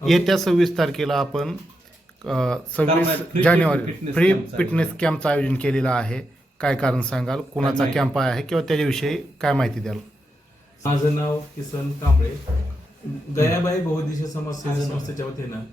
येत्या सव्वीस तारखेला आपण सव्वीस जानेवारी फ्री फिटनेस कॅम्पचं आयोजन केलेलं आहे. काय कारण सांगाल? कुणाचा? कॅम्प आहे किंवा त्याच्याविषयी काय माहिती द्याल? माझं नाव किसन कांबळे. दयाबाई बहुद्देशीय समाजसेवी संस्थेच्या वतीनं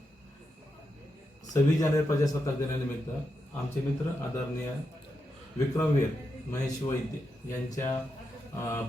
सव्वीस जानेवारी प्रजासत्ताक दिनानिमित्त आमचे मित्र आदरणीय विक्रमवीर महेश वैद्य यांच्या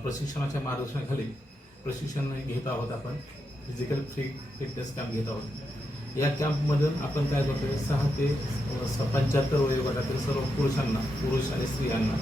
प्रशिक्षणाच्या मार्गदर्शनाखाली प्रशिक्षण घेत आहोत आपण. फिजिकल फिट फिटनेस कॅम्प घेत आहोत. या कॅम्पमधून आपण काय करतोय? सहा ते पंच्याहत्तर वयोगटातील सर्व पुरुषांना पुरुष आणि स्त्रियांना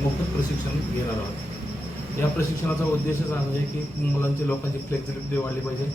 मोफत प्रशिक्षण घेणार आहोत. या प्रशिक्षणाचा उद्देशच आहे की मुलांची लोकांची फ्लेक्झिबिलिटी वाढली पाहिजे.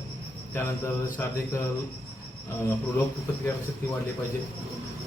त्यानंतर शारीरिक अ, रोगप्रतिकारशक्ती वाढली पाहिजे.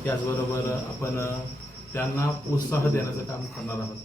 त्याचबरोबर आपण त्यांना उत्साह देण्याचं काम करणार आहोत.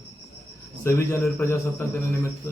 सव्वीस जानेवारी प्रजासत्ताक दिनानिमित्त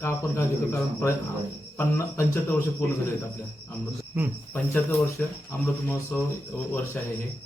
का आपण काय घेतो? कारण प्र- पन्ना पंच्याहत्तर वर्ष पूर्ण झाले आहेत आपल्या अमृत. पंच्याहत्तर वर्ष अमृत महोत्सव वर्ष आहे हे.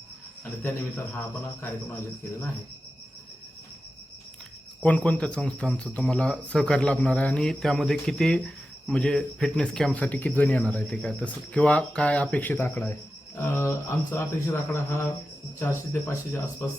आणि त्या निमित्तानं हा आपण कार्यक्रम आयोजित केलेला आहे. कोणकोणत्या संस्थांचं तुम्हाला सहकार्य लाभणार आहे? आणि त्यामध्ये किती म्हणजे फिटनेस कॅम्पसाठी किती जण येणार आहे ते काय? तसं किंवा काय अपेक्षित आकडा आहे? आमचा अपेक्षित आकडा हा चारशे ते पाचशेच्या आसपास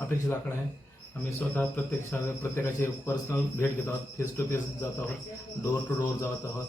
अपेक्षित आकडा आहे. आम्ही स्वतः प्रत्येक शाळे प्रत्येकाची पर्सनल भेट घेत आहोत. फेस टू फेस जात आहोत डोअर टू डोअर जात आहोत.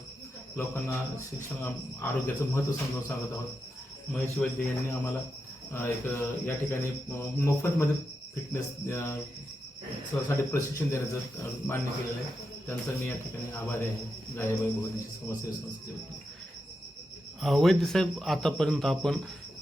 लोकांना शिक्षण आरोग्याचं महत्त्व समजावून सांगत आहोत. महेश वैद्य यांनी आम्हाला एक या ठिकाणी मोफतमध्ये फिटनेस साठी प्रशिक्षण देण्याचं मान्य केलेलं आहे. त्यांचा मी या ठिकाणी आभारी आहे. गायबाई बहुदेशी समस्या समस्या वैद्य साहेब आतापर्यंत आपण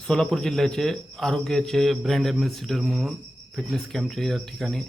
सोलापूर जिल्ह्याचे आरोग्याचे ब्रँड ॲम्बॅसिडर म्हणून फिटनेस कॅम्पचे या ठिकाणी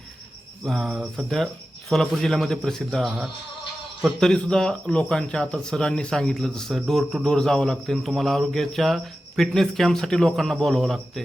सध्या सोलापूर जिल्ह्यामध्ये प्रसिद्ध आहात. पण तरीसुद्धा लोकांच्या आता सरांनी सांगितलं जसं डोर टू डोर जावं लागते आणि तुम्हाला आरोग्याच्या फिटनेस कॅम्पसाठी लोकांना बोलावं लागते.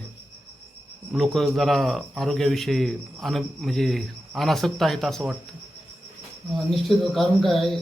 लोक जरा आरोग्याविषयी अन म्हणजे अनासक्त आहेत असं वाटतं. निश्चित. कारण काय आहे?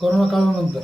करोना काळानंतर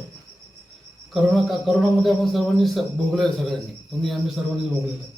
करोना का करोनामध्ये आपण सर्वांनी स भोगलेलं सगळ्यांनी. तुम्ही आम्ही सर्वांनीच भोगलेलं आहे.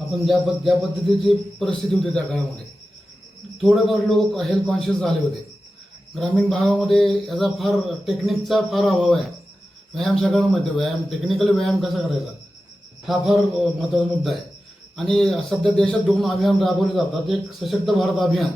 आपण ज्या पद ज्या पद्धतीची परिस्थिती होती त्या काळामध्ये. थोडेफार लोक हेल्थ कॉन्शियस झाले होते. ग्रामीण भागामध्ये याचा फार टेक्निकचा फार अभाव आहे. व्यायाम सगळ्यांना माहिती व्यायाम टेक्निकली व्यायाम कसा करायचा? हा फार महत्त्वाचा मुद्दा आहे. आणि सध्या देशात दोन अभियान राबवले जातात. एक सशक्त भारत अभियान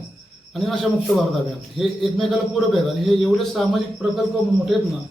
आणि नशामुक्त भारत अभियान. हे एकमेकाला पूरक आहेत आणि हे एवढे सामाजिक प्रकल्प मोठे आहेत ना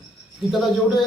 की त्याला जेवढे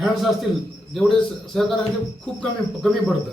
हँड्स असतील जेवढे स- सहकार्य खूप कमी कमी पडतं.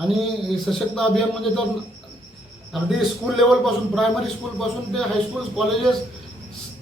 आणि सशक्त अभियान म्हणजे तर अगदी स्कूल लेवलपासून प्रायमरी स्कूलपासून ते high school colleges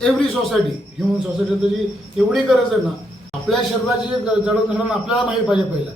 every society human society त्याची एवढी गरज आहे ना आपल्या शरीराची जडणघडण आपल्याला माहीत पाहिजे पहिलं.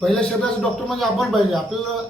पहिल्या शरीराचे डॉक्टर म्हणजे आपण पाहिजे. आपल्याला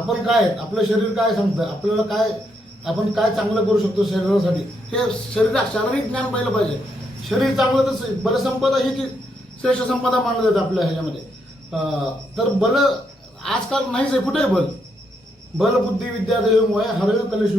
आपण काय आहेत? आपलं शरीर काय सांगतं? आपल्याला काय आपण काय चांगलं करू शकतो शरीरासाठी? हे शरीर शारीरिक ज्ञान पाहिलं पाहिजे. शरीर चांगलं तर बलसंपदा ही ती श्रेष्ठ संपदा मानलं जातं आपल्या ह्याच्यामध्ये. तर बल आजकाल नाहीच आहे कुठे बल? बल बुद्धी विद्या देवमुळे हरवे कलेश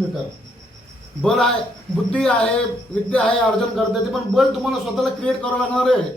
बल आहे बुद्धी आहे विद्या आहे अर्जन करता येते पण बल तुम्हाला स्वतःला क्रिएट करावं लागणार आहे.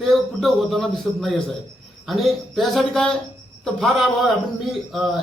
ते कुठं होताना दिसत नाही असं आहे आणि त्यासाठी काय? तर फार अभाव आहे. आपण मी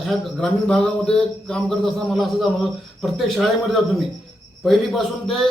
ह्या ग्रामीण भागामध्ये काम करत असताना मला असं जाणवलं प्रत्येक शाळेमध्ये जातो मी. पहिलीपासून ते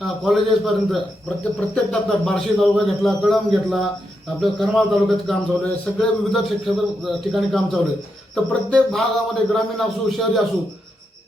कॉलेजेसपर्यंत. प्रत्येक प्रत्येक टप्प्यात बार्शी तालुका घेतला कळम घेतला आपलं करमाळ तालुक्यात काम चालू आहे सगळे विविध क्षेत्र ठिकाणी काम चालू आहे. तर प्रत्येक भागामध्ये ग्रामीण असू शहरी असू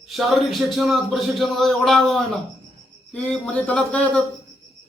शारीरिक शिक्षणात प्रशिक्षणाचा एवढा अभाव आहे ना की म्हणजे त्याला काय आता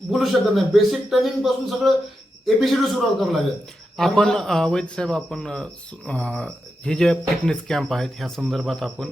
बोलू शकत नाही. बेसिक ट्रेनिंगपासून सगळं एबीसीडी सुरुवात करावं लागेल. आपण आणि वैद्य साहेब आपण हे जे फिटनेस कॅम्प आहेत ह्या संदर्भात आपण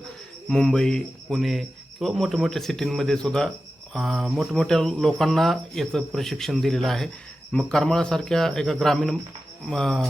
मुंबई पुणे किंवा मोठ्या मोठ्या सिटींमध्ये सुद्धा मोठमोठ्या लोकांना याचं प्रशिक्षण दिलेलं आहे. मग करमाळासारख्या एका ग्रामीण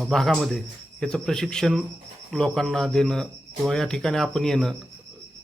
भागामध्ये याचं प्रशिक्षण लोकांना देणं किंवा या ठिकाणी आपण येणं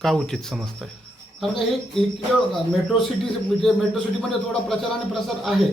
का उचित समजतं आहे कारण का हे एक म्हणजे मेट्रो सिटी म्हणजे मेट्रो सिटीमध्ये थोडा प्रचार आणि प्रसार आहे.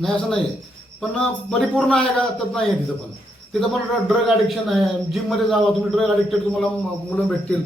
नाही असं नाही आहे पण परिपूर्ण आहे का? तर नाही आहे तिथं पण. तिथं पण ड्रग ॲडिक्शन आहे. जिममध्ये जावा तुम्ही ड्रग ॲडिक्टेड तुम्हाला मुलं भेटतील.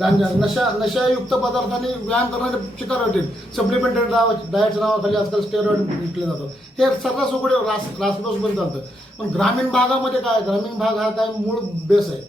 गांजा नशा नशायुक्त पदार्थांनी व्यायाम करणारे शिकार होतील. सप्लिमेंटरी डायटच्या नावाखाली आजकाल स्टेरॉइड विकले जातात हे सर्रास उघडे रास रासरोसमध्ये चालतं. पण ग्रामीण भागामध्ये काय? ग्रामीण भाग हा काय मूळ बेस आहे.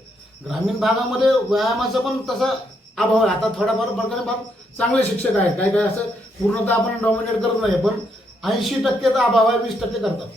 ग्रामीण भागामध्ये व्यायामाचा पण तसा अभाव आहे. आता थोडाफार प्रकारे फार चांगले शिक्षक आहेत. काय काय असं पूर्णतः आपण डॉमिनेट करत नाही पण ऐंशी टक्केचा अभाव आहे वीस टक्के करतात.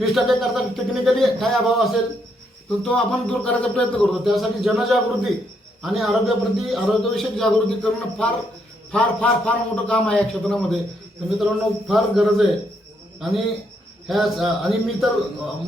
वीस टक्के करता टेक्निकली काय अभाव असेल तर तो आपण दूर करायचा प्रयत्न करतो. त्यासाठी जनजागृती आणि आरोग्याप्रती आरोग्यविषयक जागृती करणं फार फार फार फार मोठं काम आहे या क्षेत्रामध्ये. तर मित्रांनो फार गरज आहे. आणि ह्या आणि मी तर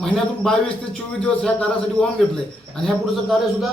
महिन्यातून बावीस ते चोवीस दिवस ह्या कार्यासाठी वाहून घेतले आणि ह्या पुढचं कार्यसुद्धा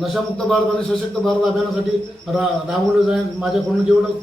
नशामुक्त भारत आणि सशक्त भारत अभियानासाठी रा राबवलं जाईल. माझ्याकडून जेवढं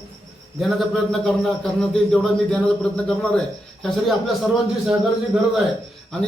देण्याचा प्रयत्न करणार करण्यात येईल तेवढा मी देण्याचा प्रयत्न करणार आहे. त्यासाठी आपल्या सर्वांची सहकार्याची गरज आहे. आणि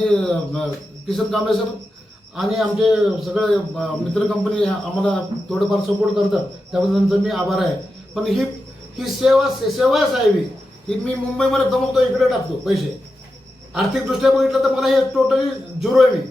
किसन कांबळे सर आणि आमचे सगळे मित्र कंपनी आम्हाला थोडंफार सपोर्ट करतात. त्याबद्दल त्यांचा मी आभार आहे. पण ही ही सेवा सेवाच आहे मी ही मी मुंबईमध्ये कमवतो इकडे टाकतो पैसे. आर्थिकदृष्ट्या बघितलं तर मला हे टोटली झिरो आहे मी.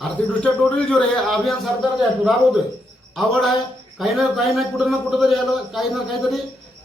आर्थिकदृष्ट्या टोटली झिरो हे अभियान सरकार जे आहे. राबवतोय. आवड आहे. काही ना काही ना कुठं ना कुठं तरी याला काही ना काहीतरी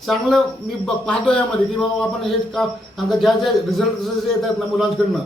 चांगलं मी ब- पाहतो यामध्ये की बाबा आपण हे काम आमचं ज्या ज्या रिझल्ट जसे येतात ना मुलांकडनं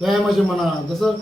व्यायामाचे म्हणा. जसं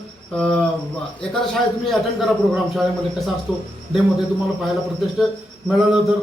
एखाद्या शाळेत तुम्ही अटेंड करा प्रोग्राम शाळेमध्ये कसा असतो डेमो ते तुम्हाला पाहायला प्रत्यक्ष मिळालं तर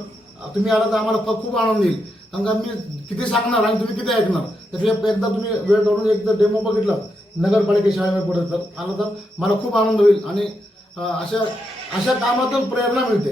तुम्ही आला तर आम्हाला खूप आनंद येईल. कारण का मी किती सांगणार आणि तुम्ही किती ऐकणार? त्याच्या एकदा तुम्ही वेळ काढून एकदा डेमो बघितला नगरपालिका शाळेमध्ये पुढे तर आलं तर मला खूप आनंद होईल आणि अशा अशा कामातून प्रेरणा मिळते.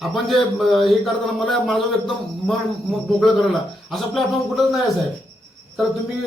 आपण जे हे करताना मला माझं एकदम मन मोकळं करायला. असा प्लॅटफॉर्म कुठंच नाही आहे, साहेब. तर तुम्ही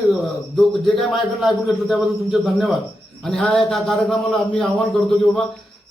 दो- जे काय माझ्याकडनं ऐकून घेतलं त्याबद्दल तुमचे धन्यवाद. आणि हा या कार्यक्रमाला मी आवाहन करतो की बाबा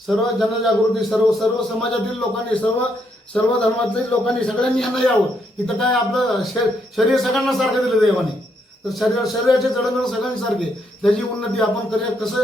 सर्व जनजागृती सर्व सर्व समाजातील लोकांनी सर्व सर्व धर्मातील लोकांनी सगळ्यांनी यांना यावं. इथं काय आपलं शर शरीर सगळ्यांना सारखं दिलं देवाने. तर शरीर शरीराचे जडणघडण सगळ्यांनी सारखे. त्याची उन्नती आपण करे कसं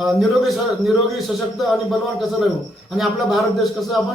निरोगी स- निरोगी सशक्त आणि बलवान कसं राहू? आणि आपला भारत देश कसं आपण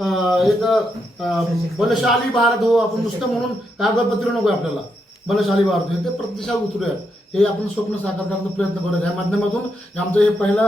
एक बलशाली भारत हो आपण नुसतं म्हणून कागदपत्र नको आपल्याला. बलशाली भारत हो ते प्रतिसाद उतरूया हे आपण स्वप्न साकार करण्याचा प्रयत्न करत या माध्यमातून आमचं हे पहिला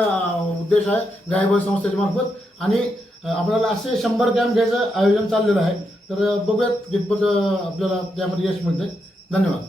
उद्देश आहे गायबळ संस्थेच्या मार्फत. आणि आपल्याला असे शंभर कॅम्प घ्यायचं आयोजन चाललेलं आहे. तर बघूयात कितपत आपल्याला त्यामध्ये यश मिळते धन्यवाद.